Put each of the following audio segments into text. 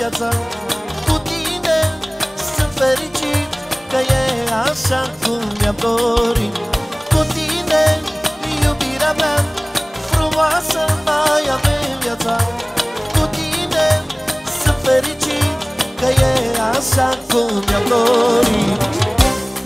viața Cu tine. Sunt fericit Că e așa cum mi-am dorit. Cu tine iubirea mea Frumoasă mai avem viața. Cu tine sunt fericit Că e așa cum mi-am dorit.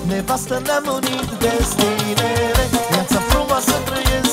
Nevastă ne-am unit destinele Viața frumoasă trăiesc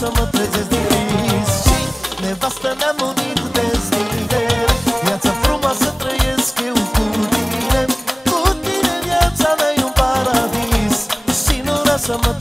să mă trezesc din vis. Și nevastă ne-am unit destinele Viața frumoasă trăiesc eu cu tine. Cu tine viața mea e un paradis. Și nu vreau să mă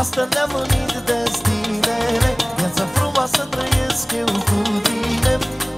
Nevastă ne-am unit destinele Viața frumoasă trăiesc eu cu tine.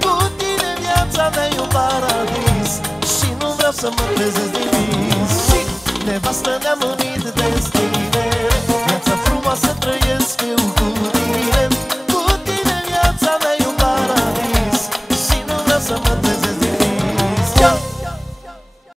Cu tine viața mea e un paradis Și nu vreau să mă trezesc din vis. Și nevastă ne-am unit destinele